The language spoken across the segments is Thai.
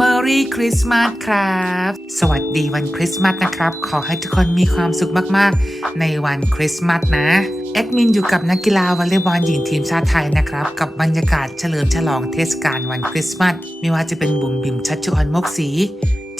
Merry Christmas ครับ สวัสดีวันคริสต์มาสนะครับ ขอให้ทุกคนมีความสุขมากๆ ในวันคริสต์มาสนะแอดมินอยู่กับนักกีฬาวอลเลย์บอลหญิงทีมชาติไทยนะครับ กับบรรยากาศเฉลิมฉลองเทศกาลวันคริสต์มาสไม่ว่าจะเป็นบุ๋มบิมชัชชวนมกสี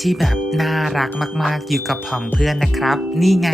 ที่แบบน่ารักมากๆ อยู่กับผองเพื่อนนะครับ นี่ไง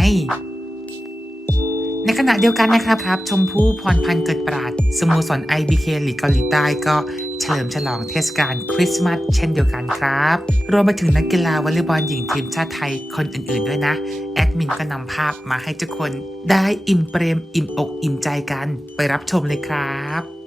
ในขณะเดียวกันนะครับครับ ชมพู่พรพันธ์เกิดปราดสโมสร IBK หลีกเกาหลีใต้ก็เฉลิมฉลองเทศกาลคริสต์มาสเช่นเดียวกันครับ รวมไปถึงนักกีฬาวอลเลย์บอลหญิงทีมชาติไทยคนอื่นๆด้วยนะ แอดมินก็นำภาพมาให้ทุกคน ได้อิ่มเปรมอิ่มอกอิ่มใจกัน ไปรับชมเลยครับ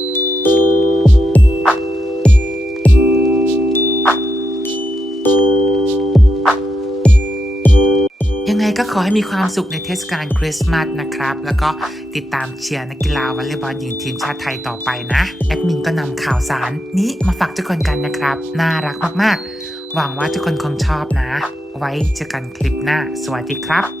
ยังไงก็ขอให้มีความสุขในเทศกาลคริสต์มาสนะครับ แล้วก็ติดตามเชียร์นักกีฬาวอลเลย์บอลหญิงทีมชาติไทยต่อไปนะ แอดมินก็นำข่าวสารนี้มาฝากทุกคนกันนะครับ น่ารักมากๆ หวังว่าทุกคนคงชอบนะ ไว้เจอกันคลิปหน้า สวัสดีครับ